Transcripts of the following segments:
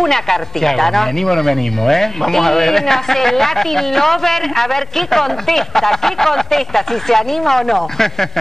una cartita, ¿no? ¿Me animo o no me animo, eh? Vamos a ver. no sé, Latin Lover, a ver qué contesta, qué contesta, si se anima o no.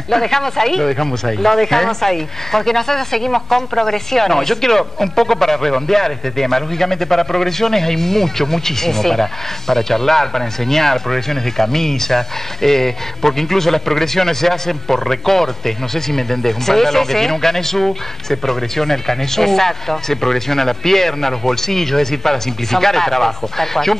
¿Lo dejamos ahí? Lo dejamos ahí. Lo dejamos ¿eh? ahí, porque nosotros seguimos con progresiones. No, yo quiero un poco para redondear este tema. Lógicamente para progresiones hay mucho, muchísimo para, para charlar, para enseñar, progresiones de camisa, eh, porque incluso las progresiones se hacen por recortes, no sé si me entendés, un pantalón que tiene un canesú, se progresiona el canesú, Exacto. se progresiona la pierna, los bolsillos, es decir, para simplificar el trabajo. Yo un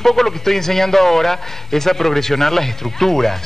poco lo que estoy enseñando ahora es a progresionar las estructuras.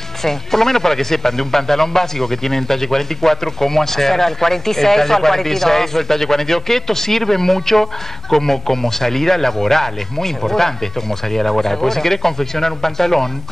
Por lo menos para que sepan de un pantalón básico que tiene en talle 44, cómo hacer, el 46 o el 46 o el talle 42, que esto sirve mucho como, como salida laboral, es muy importante esto como salida laboral, porque si querés confeccionar un pantalón,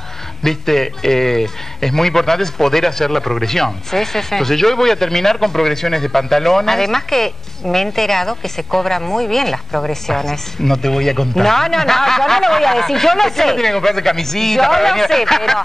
viste, eh, es muy importante poder hacer la progresión. Entonces yo hoy voy a terminar con progresiones de pantalones. Además que me he enterado que se cobran muy bien las progresiones no te voy a contar. No, no, no, yo no lo voy a decir, yo lo sé. No tiene que comprarse camisita. Yo lo sé, pero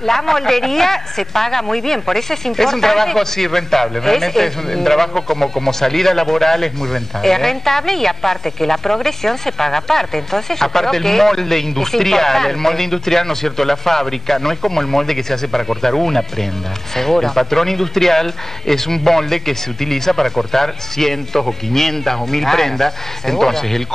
la moldería se paga muy bien, por eso es importante. Es un trabajo, sí, rentable, realmente es, un, trabajo como, como salida laboral es muy rentable. Es ¿eh? rentable y aparte que la progresión se paga aparte, entonces yo Aparte el molde industrial, el molde industrial, ¿no es cierto?, la fábrica, no es como el molde que se hace para cortar una prenda. Seguro. El patrón industrial es un molde que se utiliza para cortar cientos o quinientas o mil prendas, entonces el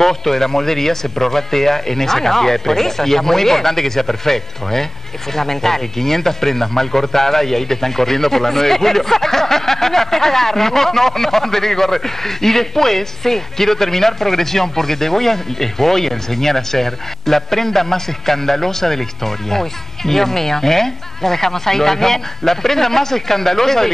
costo de la moldería se prorratea en esa cantidad de prendas. y es muy, importante que sea perfecto. ¿eh? Es fundamental. Porque 500 prendas mal cortadas y ahí te están corriendo por la 9 de julio. no no, no, no, tenés que correr. Y después quiero terminar progresión porque te voy a, les voy a enseñar a hacer la prenda más escandalosa de la historia. Uy, Dios mío. ¿Eh? Lo dejamos ahí también. la prenda más escandalosa de la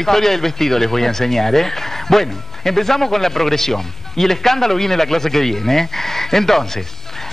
historia del vestido les voy a enseñar. ¿eh? Bueno, empezamos con la progresión. Y el escándalo viene en la clase que viene. ¿eh? Entonces,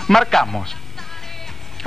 marcamos.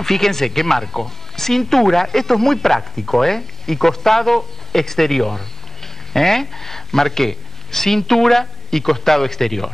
Fíjense que marco. Cintura, esto es muy práctico, ¿eh? Y costado exterior. ¿eh? Marqué cintura y costado exterior.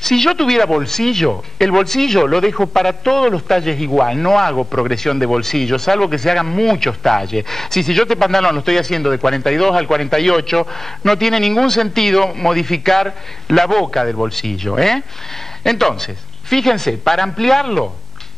Si yo tuviera bolsillo, el bolsillo lo dejo para todos los talles igual, no hago progresión de bolsillo, salvo que se hagan muchos talles. Si, si yo este pantalón lo estoy haciendo de 42 al 48, no tiene ningún sentido modificar la boca del bolsillo. ¿eh? Entonces, fíjense, para ampliarlo,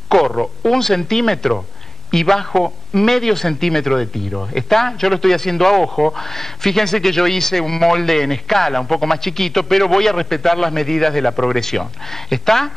corro un centímetro y bajo medio centímetro de tiro. ¿Está? Yo lo estoy haciendo a ojo. Fíjense que yo hice un molde en escala, un poco más chiquito, pero voy a respetar las medidas de la progresión. ¿Está?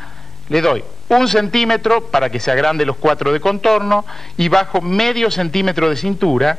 Le doy un centímetro para que se agrande los cuatro de contorno y bajo medio centímetro de cintura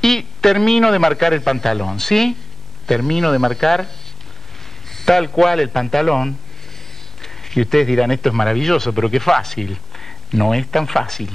y termino de marcar el pantalón, ¿sí? Termino de marcar tal cual el pantalón. Y ustedes dirán, esto es maravilloso, pero qué fácil. No es tan fácil.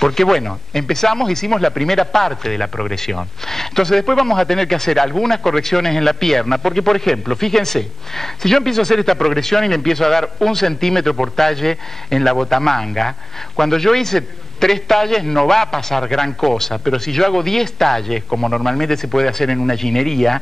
Porque bueno, empezamos, hicimos la primera parte de la progresión. Entonces después vamos a tener que hacer algunas correcciones en la pierna, porque por ejemplo, fíjense, si yo empiezo a hacer esta progresión y le empiezo a dar un centímetro por talle en la botamanga, cuando yo hice tres talles no va a pasar gran cosa, pero si yo hago diez talles, como normalmente se puede hacer en una ginería,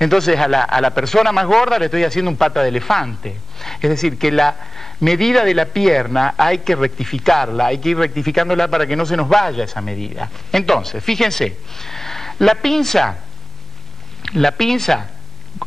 entonces a la, a la persona más gorda le estoy haciendo un pata de elefante. Es decir, que la medida de la pierna hay que rectificarla, hay que ir rectificándola para que no se nos vaya esa medida. Entonces, fíjense, la pinza, la pinza,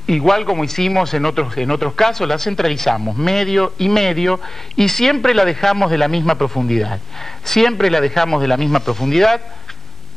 igual como hicimos en otros, en otros casos, la centralizamos medio y medio y siempre la dejamos de la misma profundidad. Siempre la dejamos de la misma profundidad,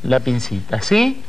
la pincita, ¿sí?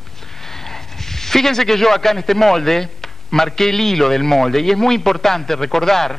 Fíjense que yo acá en este molde marqué el hilo del molde y es muy importante recordar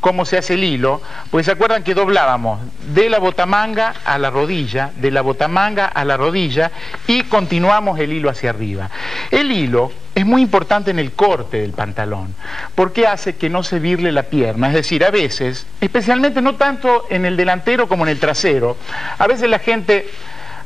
cómo se hace el hilo, pues se acuerdan que doblábamos de la botamanga a la rodilla, de la botamanga a la rodilla y continuamos el hilo hacia arriba. El hilo es muy importante en el corte del pantalón, porque hace que no se virle la pierna, es decir, a veces, especialmente no tanto en el delantero como en el trasero, a veces la gente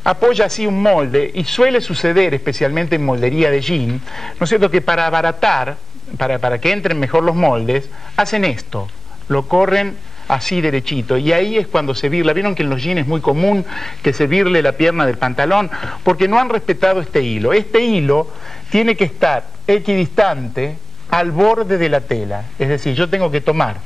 apoya así un molde y suele suceder, especialmente en moldería de jean, ¿no es cierto?, que para abaratar, para, para que entren mejor los moldes, hacen esto, lo corren así derechito. Y ahí es cuando se virla. Vieron que en los jeans es muy común que se virle la pierna del pantalón, porque no han respetado este hilo. Este hilo tiene que estar equidistante al borde de la tela. Es decir, yo tengo que tomar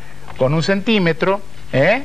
con un centímetro, ¿eh?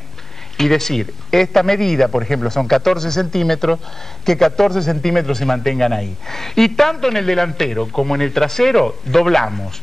y decir, esta medida, por ejemplo, son 14 centímetros, que 14 centímetros se mantengan ahí. Y tanto en el delantero como en el trasero doblamos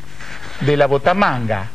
de la botamanga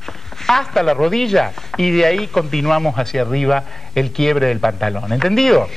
hasta la rodilla y de ahí continuamos hacia arriba el quiebre del pantalón. ¿Entendido?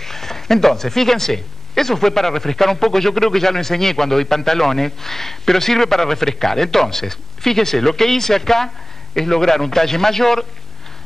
Entonces, fíjense, eso fue para refrescar un poco, yo creo que ya lo enseñé cuando doy pantalones, pero sirve para refrescar. Entonces, fíjese, lo que hice acá es lograr un talle mayor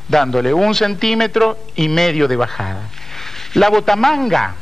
dándole un centímetro y medio de bajada. La botamanga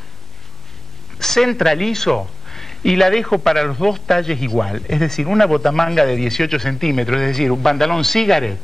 centralizo y la dejo para los dos talles igual, es decir, una botamanga de 18 centímetros, es decir, un pantalón cigarette,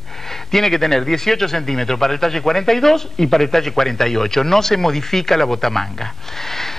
tiene que tener 18 centímetros para el talle 42 y para el talle 48, no se modifica la botamanga.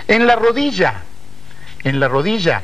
En la rodilla, en la rodilla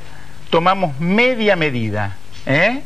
tomamos media medida, ¿eh?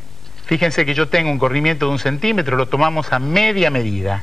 Fíjense que yo tengo un corrimiento de un centímetro, lo tomamos a media medida.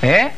¿eh?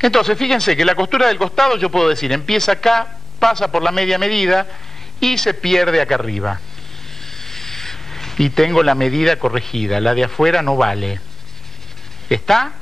Entonces, fíjense que la costura del costado, yo puedo decir, empieza acá, pasa por la media medida y se pierde acá arriba. Y tengo la medida corregida, la de afuera no vale. ¿Está?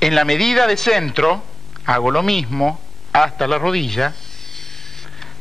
En la medida de centro hago lo mismo hasta la rodilla,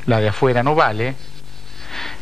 la de afuera no vale,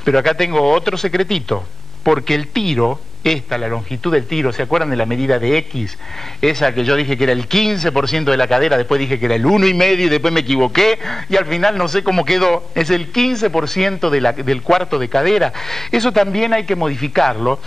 pero acá tengo otro secretito, porque el tiro esta, la longitud del tiro, ¿se acuerdan de la medida de X? Esa que yo dije que era el 15% de la cadera, después dije que era el 1,5 y después me equivoqué y al final no sé cómo quedó, es el 15% del cuarto de cadera. Eso también hay que modificarlo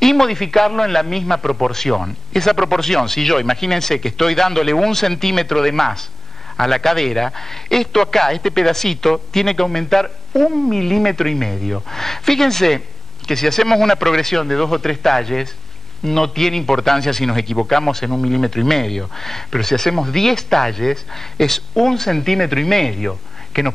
y modificarlo en la misma proporción. Esa proporción, si yo, imagínense que estoy dándole un centímetro de más, a la cadera, esto acá, este pedacito, tiene que aumentar un milímetro y medio. Fíjense, que si hacemos una progresión de dos o tres talles, no tiene importancia si nos equivocamos en un milímetro y medio. Pero si hacemos 10 talles, es un centímetro y medio que nos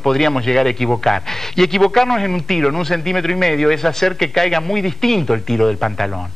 podríamos llegar a equivocar. Y equivocarnos en un tiro, en un centímetro y medio, es hacer que caiga muy distinto el tiro del pantalón.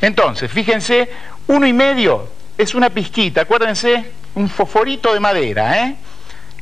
Entonces, fíjense, uno y medio es una pizquita, acuérdense, un fosforito de madera, ¿eh?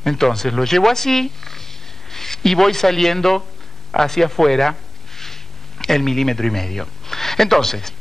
Entonces lo llevo así y voy saliendo hacia afuera el milímetro y medio. Entonces,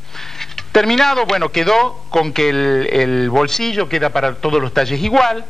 terminado, bueno, quedó con que el, bolsillo queda para todos los talles igual.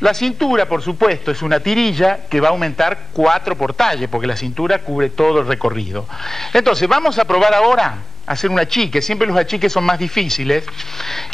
La cintura, por supuesto, es una tirilla que va a aumentar 4 por talle, porque la cintura cubre todo el recorrido. Entonces, vamos a probar ahora a hacer un achique. Siempre los achiques son más difíciles.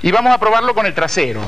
Y vamos a probarlo con el trasero.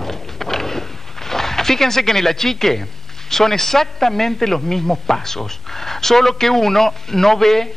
Fíjense que en el achique son exactamente los mismos pasos, solo que uno no ve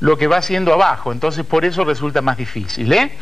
lo que va haciendo abajo, entonces por eso resulta más difícil. ¿eh?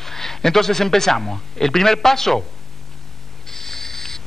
Entonces empezamos. El primer paso,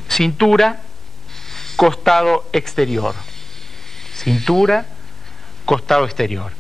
cintura, costado exterior. Cintura, costado exterior.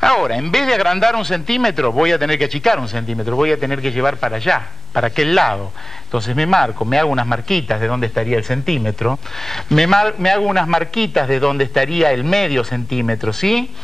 Ahora, en vez de agrandar un centímetro, voy a tener que achicar un centímetro, voy a tener que llevar para allá, para aquel lado. Entonces me marco, me hago unas marquitas de dónde estaría el centímetro, me, me hago unas marquitas de dónde estaría el medio centímetro, ¿sí?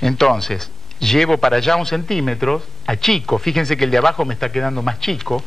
Entonces, llevo para allá un centímetro, a chico, fíjense que el de abajo me está quedando más chico,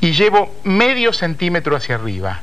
y llevo medio centímetro hacia arriba.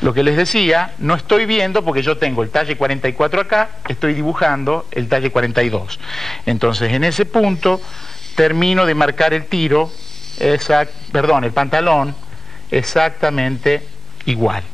Lo que les decía, no estoy viendo porque yo tengo el talle 44 acá, estoy dibujando el talle 42. Entonces en ese punto termino de marcar el tiro, perdón, el pantalón, exactamente igual.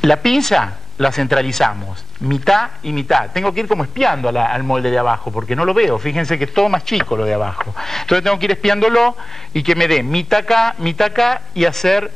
La pinza la centralizamos, mitad y mitad. Tengo que ir como espiando al molde de abajo, porque no lo veo. Fíjense que es todo más chico lo de abajo. Entonces tengo que ir espiándolo y que me dé mitad acá, mitad acá y hacer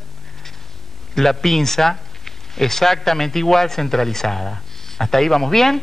la pinza exactamente igual centralizada. ¿Hasta ahí vamos bien?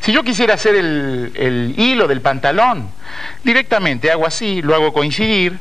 Si yo quisiera hacer el, el hilo del pantalón, directamente hago así, lo hago coincidir,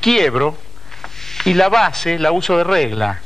quiebro y la base la uso de regla.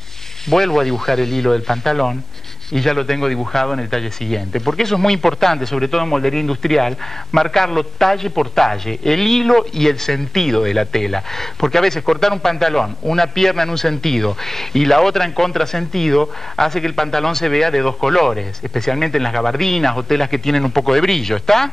Vuelvo a dibujar el hilo del pantalón y ya lo tengo dibujado en el talle siguiente. Porque eso es muy importante, sobre todo en moldería industrial, marcarlo talle por talle, el hilo y el sentido de la tela. Porque a veces cortar un pantalón, una pierna en un sentido y la otra en contrasentido, hace que el pantalón se vea de dos colores, especialmente en las gabardinas o telas que tienen un poco de brillo, ¿está?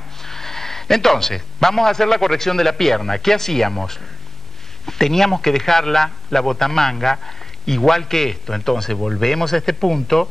Entonces, vamos a hacer la corrección de la pierna. ¿Qué hacíamos? Teníamos que dejarla, la botamanga, igual que esto. Entonces, volvemos a este punto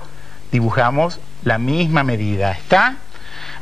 dibujamos la misma medida. ¿Está?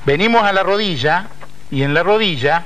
Venimos a la rodilla y en la rodilla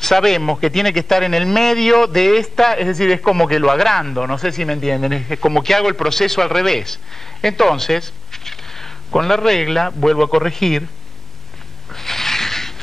sabemos que tiene que estar en el medio de esta, es decir, es como que lo agrando, no sé si me entienden, es como que hago el proceso al revés. Entonces, con la regla vuelvo a corregir,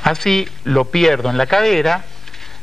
así lo pierdo en la cadera,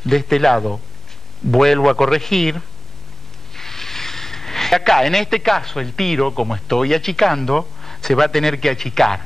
de este lado vuelvo a corregir. Acá, en este caso, el tiro, como estoy achicando, se va a tener que achicar.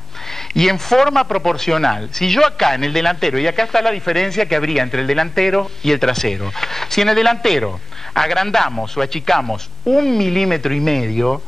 Y en forma proporcional, si yo acá en el delantero, y acá está la diferencia que habría entre el delantero y el trasero, si en el delantero agrandamos o achicamos un milímetro y medio,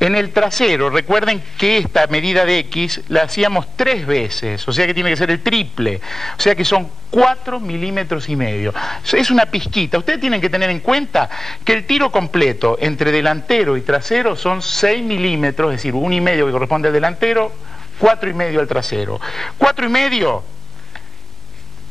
en el trasero, recuerden que esta medida de X la hacíamos tres veces, o sea que tiene que ser el triple, o sea que son cuatro milímetros y medio. Es una pizquita. Ustedes tienen que tener en cuenta que el tiro completo entre delantero y trasero son 6 milímetros, es decir, un y medio que corresponde al delantero, cuatro y medio al trasero. Cuatro y medio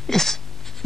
es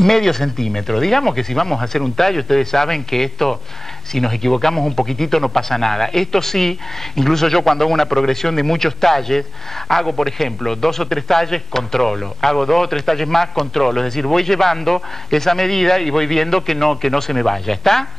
medio centímetro. Digamos que si vamos a hacer un tallo, ustedes saben que esto, si nos equivocamos un poquitito no pasa nada. Esto sí, incluso yo cuando hago una progresión de muchos talles, hago por ejemplo dos o tres talles, controlo. Hago dos o tres talles más, controlo. Es decir, voy llevando esa medida y voy viendo que no, que no se me vaya. ¿Está?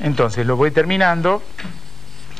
Entonces lo voy terminando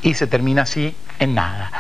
y se termina así en nada.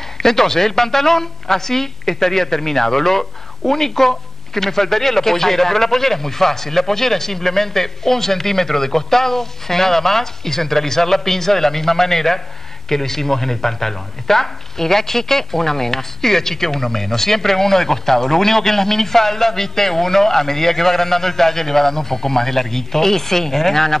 Entonces, el pantalón así estaría terminado. Lo único que me faltaría la pollera, pero la pollera es muy fácil. La pollera es simplemente un centímetro de costado, nada más, y centralizar la pinza de la misma manera que lo hicimos en el pantalón. ¿Está? Y de achique uno menos. Y de achique uno menos. Siempre uno de costado. Lo único que en las minifaldas, viste, uno a medida que va agrandando el talle le va dando un poco más de larguito. Y sí, ¿eh? no, no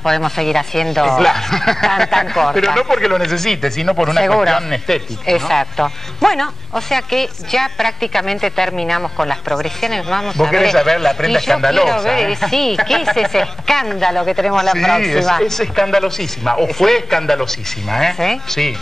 podemos seguir haciendo tan, tan corta. Pero no porque lo necesite, sino por una cuestión estética. Exacto. Bueno, o sea que ya prácticamente terminamos con las progresiones. Vamos ¿Vos querés saber la prenda escandalosa? Ver, ¿eh? Sí, ¿qué es ese escándalo que tenemos la próxima? Es, es escandalosísima, o fue escandalosísima, ¿eh? Sí. Sí,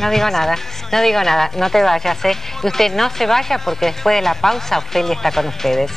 No, digo nada, no digo nada, no te vayas, ¿eh? Y usted no se vaya porque después de la pausa Ofelia está con ustedes.